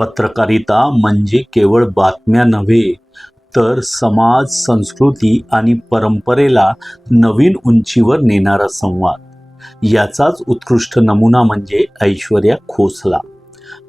पत्रकारिता म्हणजे केवळ बातम्या नव्हे तर समाज संस्कृती आणि परंपरेला नवीन उंचीवर नेणारा संवाद. याचाच उत्कृष्ट नमुना म्हणजे ऐश्वर्या खोसला.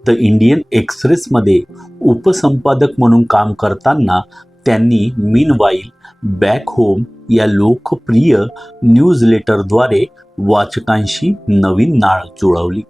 द इंडियन एक्सप्रेसमध्ये उपसंपादक म्हणून काम करताना त्यांनी मीन वाईल बॅक होम या लोकप्रिय न्यूजलेटरद्वारे वाचकांशी नवीन नाळ जुळवली.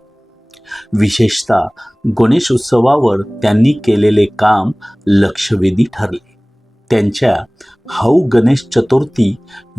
विशेषतः गणेश उत्सवावर त्यांनी केलेले काम लक्षवेधी ठरले. त्यांच्या how Ganesh Chaturthi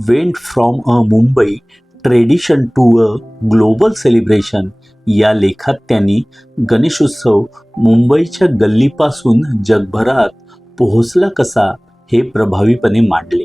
went from a Mumbai tradition to a global celebration या लेखात त्यांनी गणेशोत्सव मुंबईच्या गल्लीपासून जगभरात पोहोचला कसा हे प्रभावीपणे मांडले.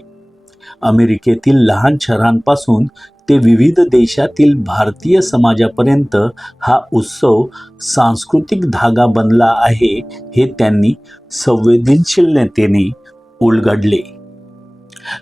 अमेरिकेतील लहान शहरांपासून ते विविध देशातील भारतीय समाजापर्यंत हा उत्सव सांस्कृतिक धागा बनला आहे हे त्यांनी संवेदनशीलतेने उलगडले.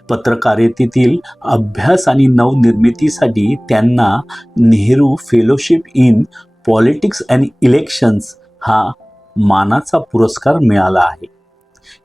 पत्रकारितेतील अभ्यास आणि नवनिर्मितीसाठी त्यांना Nehru fellowship in politics and elections हा मानाचा पुरस्कार मिळाला आहे.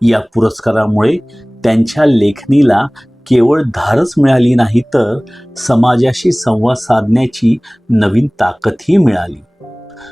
या पुरस्कारामुळे त्यांच्या लेखणीला केवळ धारच मिळाली नाही तर समाजाशी संवाद साधण्याची नवीन ताकदही मिळाली.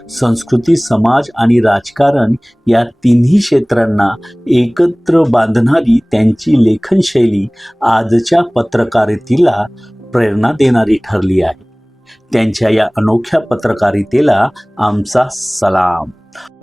संस्कृती समाज आणि राजकारण या तिन्ही क्षेत्रांना एकत्र बांधणारी त्यांची लेखनशैली आजच्या पत्रकारितेला प्रेरणा देणारी ठरली आहे. त्यांच्या या अनोख्या पत्रकारितेला आमचा सलाम.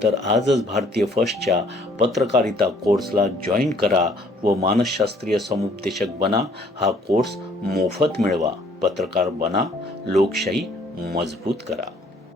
तर आजच भारतीय फर्स्टच्या पत्रकारिता कोर्सला जॉईन करा व मानसशास्त्रीय समुपदेशक बना. हा कोर्स मोफत मिळवा. पत्रकार बना. लोकशाही मजबूत करा.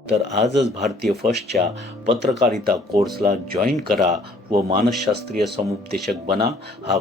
तर आजच भारतीय फर्स्टच्या पत्रकारिता कोर्सला जॉईन करा व मानसशास्त्रीय समुपदेशक बना. हा